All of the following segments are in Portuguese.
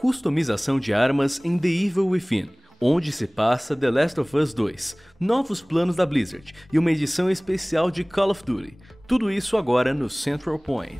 Customização de armas em The Evil Within, onde se passa The Last of Us 2, novos planos da Blizzard e uma edição especial de Call of Duty. Tudo isso agora no Central Point.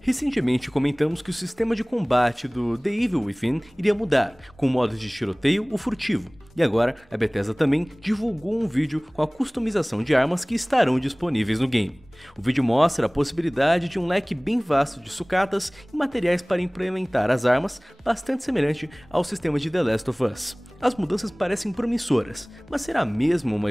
Recentemente comentamos que o sistema de combate do The Evil Within iria mudar, com modos de tiroteio ou furtivo, e agora a Bethesda também divulgou um vídeo com a customização de armas que estarão disponíveis no game. O vídeo mostra a possibilidade de um leque bem vasto de sucatas e materiais para implementar as armas, bastante semelhante ao sistema de The Last of Us. As mudanças parecem promissoras, mas será mesmo uma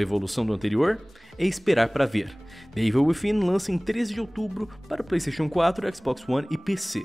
evolução do anterior? É esperar para ver. The Evil Within lança em 13 de outubro para PlayStation 4, Xbox One e PC.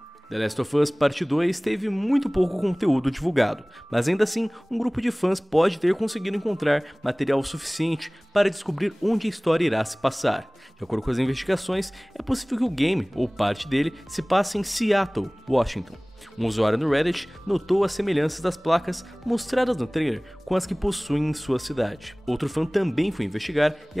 The Last of Us Parte 2 teve muito pouco conteúdo divulgado, mas ainda assim, um grupo de fãs pode ter conseguido encontrar material suficiente para descobrir onde a história irá se passar. De acordo com as investigações, é possível que o game, ou parte dele, se passe em Seattle, Washington. Um usuário no Reddit notou as semelhanças das placas mostradas no trailer com as que possuem em sua cidade. Outro fã também foi investigar e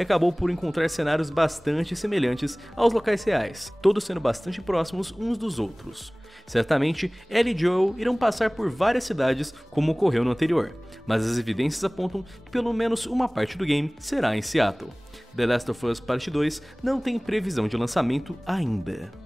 acabou por encontrar cenários bastante semelhantes aos locais reais, todos sendo bastante próximos uns dos outros. Certamente, Ellie e Joel irão passar por várias cidades como ocorreu no anterior, mas as evidências apontam que pelo menos uma parte do game será em Seattle. The Last of Us Part 2 não tem previsão de lançamento ainda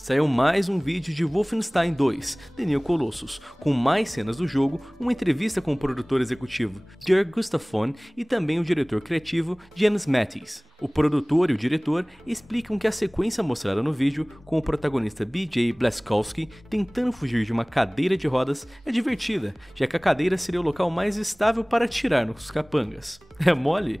saiu mais um vídeo de Wolfenstein 2, The New Colossus, com mais cenas do jogo, uma entrevista com o produtor executivo Dirk Gustafsson e também o diretor criativo James Mattis. O produtor e o diretor explicam que a sequência mostrada no vídeo, com o protagonista BJ Blazkowski tentando fugir de uma cadeira de rodas, é divertida, já que a cadeira seria o local mais estável para atirar nos capangas. É mole?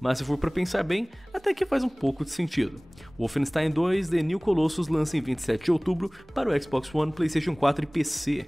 Mas se for para pensar bem, até que faz um pouco de sentido. Wolfenstein 2 The New Colossus lança em 27 de outubro para o Xbox One, PlayStation 4 e PC.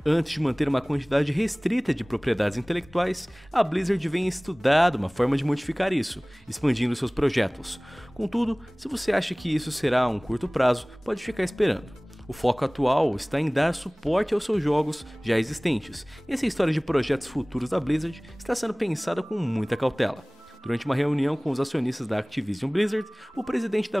Antes de manter uma quantidade restrita de propriedades intelectuais, a Blizzard vem estudando uma forma de modificar isso, expandindo seus projetos. Contudo, se você acha que isso será um curto prazo, pode ficar esperando. O foco atual está em dar suporte aos seus jogos já existentes, e essa história de projetos futuros da Blizzard está sendo pensada com muita cautela. Durante uma reunião com os acionistas da Activision Blizzard, o presidente da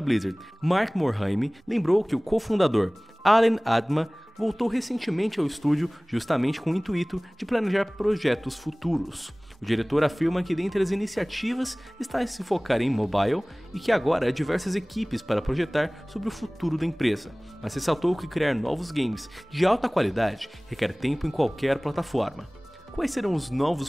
Blizzard, Mark Morhaime, lembrou que o cofundador, Allen Adma, voltou recentemente ao estúdio justamente com o intuito de planejar projetos futuros. O diretor afirma que dentre as iniciativas está se focar em mobile e que agora há diversas equipes para projetar sobre o futuro da empresa, mas ressaltou que criar novos games de alta qualidade requer tempo em qualquer plataforma. Quais serão os novos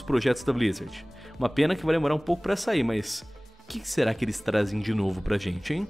projetos da Blizzard? Uma pena que vai demorar um pouco para sair, mas o que será que eles trazem de novo pra gente, hein?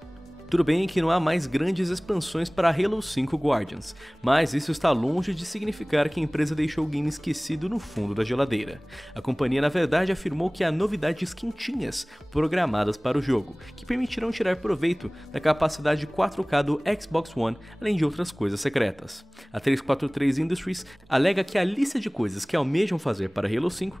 Tudo bem que não há mais grandes expansões para Halo 5 Guardians, mas isso está longe de significar que a empresa deixou o game esquecido no fundo da geladeira. A companhia na verdade afirmou que há novidades quentinhas programadas para o jogo, que permitirão tirar proveito da capacidade 4K do Xbox One, além de outras coisas secretas. A 343 Industries alega que a lista de coisas que almejam fazer para Halo 5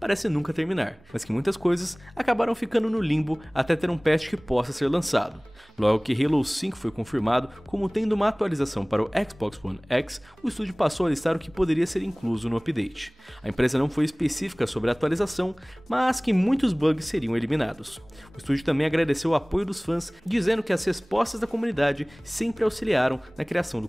parece nunca terminar, mas que muitas coisas acabaram ficando no limbo até ter um patch que possa ser lançado. Logo que Halo 5 foi confirmado como tendo uma atualização para o Xbox One X, o estúdio passou a listar o que poderia ser incluso no update. A empresa não foi específica sobre a atualização, mas que muitos bugs seriam eliminados. O estúdio também agradeceu o apoio dos fãs, dizendo que as respostas da comunidade sempre auxiliaram na criação do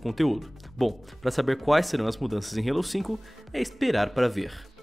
conteúdo. Bom, para saber quais serão as mudanças em Halo 5, é esperar para ver.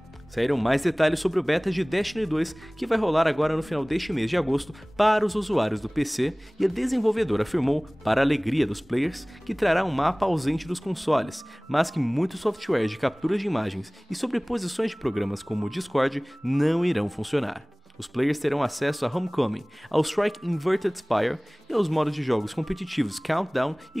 Saíram mais detalhes sobre o beta de Destiny 2 que vai rolar agora no final deste mês de agosto para os usuários do PC e a desenvolvedora afirmou, para a alegria dos players, que trará um mapa ausente dos consoles, mas que muitos softwares de captura de imagens e sobreposições de programas como o Discord não irão funcionar. Os players terão acesso a Homecoming, ao Strike Inverted Spire e aos modos de jogos competitivos Countdown e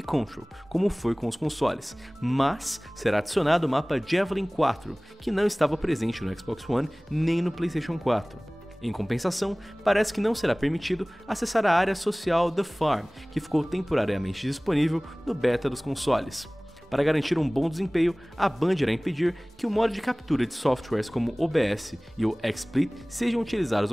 Control, como foi com os consoles, mas será adicionado o mapa Javelin 4, que não estava presente no Xbox One nem no PlayStation 4. Em compensação, parece que não será permitido acessar a área social The Farm, que ficou temporariamente disponível no beta dos consoles. Para garantir um bom desempenho, a Band irá impedir que o modo de captura de softwares como OBS e o XSplit sejam utilizados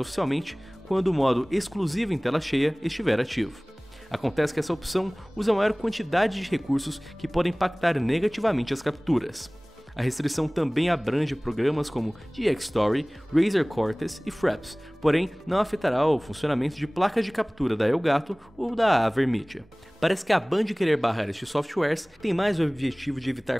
oficialmente quando o modo exclusivo em tela cheia estiver ativo. Acontece que essa opção usa maior quantidade de recursos que podem impactar negativamente as capturas. A restrição também abrange programas como GX Story, Razer Cortex e Fraps, porém não afetará o funcionamento de placas de captura da Elgato ou da Avermedia. Parece que a Band querer barrar estes softwares tem mais o objetivo de evitar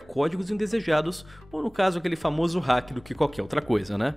códigos indesejados, ou no caso aquele famoso hack do que qualquer outra coisa, né?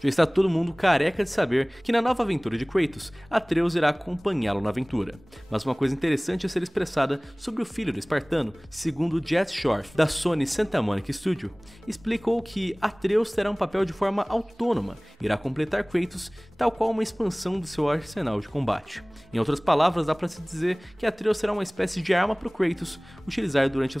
Já está todo mundo careca de saber que na nova aventura de Kratos, Atreus irá acompanhá-lo na aventura. Mas uma coisa interessante a ser expressada sobre o filho do espartano, segundo Jet Shorth, da Sony Santa Monica Studio, explicou que Atreus terá um papel de forma autônoma, irá completar Kratos, tal qual uma expansão do seu arsenal de combate. Em outras palavras, dá para se dizer que Atreus será uma espécie de arma para Kratos utilizar durante a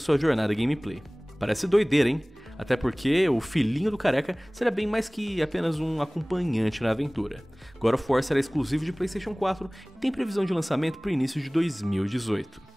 sua jornada gameplay. Parece doideira, hein? Até porque o filhinho do careca será bem mais que apenas um acompanhante na aventura. God of War será exclusivo de PlayStation 4 e tem previsão de lançamento para o início de 2018.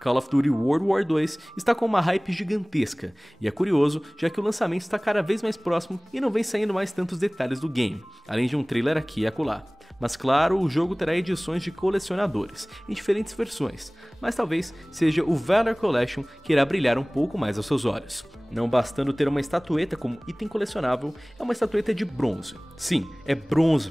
Call of Duty World War 2 está com uma hype gigantesca, e é curioso já que o lançamento está cada vez mais próximo e não vem saindo mais tantos detalhes do game, além de um trailer aqui e acolá. Mas claro, o jogo terá edições de colecionadores, em diferentes versões, mas talvez seja o Valor Collection que irá brilhar um pouco mais aos seus olhos. Não bastando ter uma estatueta como item colecionável, é uma estatueta de bronze. Sim, é bronze,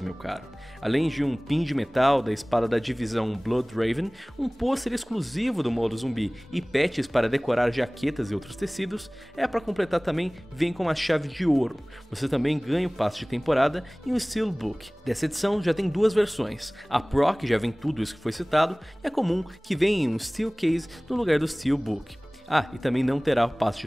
meu caro além de um pin de metal da espada da divisão Blood Raven, um pôster exclusivo do modo zumbi e patches para decorar jaquetas e outros tecidos, é para completar também vem com a chave de ouro. Você também ganha o passe de temporada e um Steelbook. Dessa edição já tem duas versões, a Pro que já vem tudo isso que foi citado e a comum que vem em um Steel Case no lugar do Steelbook. Ah, e também não terá passe de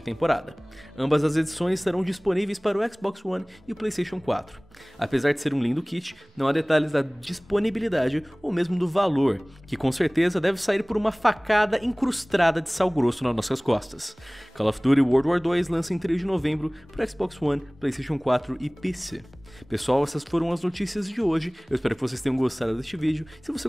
temporada. Ambas as edições estarão disponíveis para o Xbox One e o PlayStation 4. Apesar de ser um lindo kit, não há detalhes da disponibilidade ou mesmo do valor, que com certeza deve sair por uma facada incrustada de sal grosso nas nossas costas. Call of Duty World War 2 lança em 3 de novembro para Xbox One, PlayStation 4 e PC. Pessoal, essas foram as notícias de hoje. Eu espero que vocês tenham gostado deste vídeo. Se você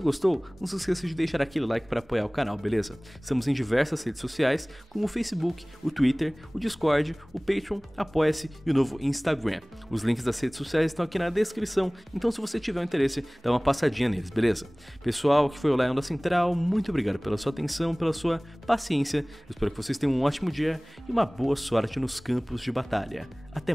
gostou, não se esqueça de deixar aquele like para apoiar o canal, beleza? Estamos em diversas redes sociais, como o Facebook, o Twitter, o Discord, o Patreon, Apoia-se e o novo Instagram. Os links das redes sociais estão aqui na descrição, então se você tiver um interesse, dá uma passadinha neles, beleza? Pessoal, que foi o Lion da Central, muito obrigado pela sua atenção, pela sua paciência. Eu espero que vocês tenham um ótimo dia e uma boa sorte nos campos de batalha. Até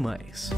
mais!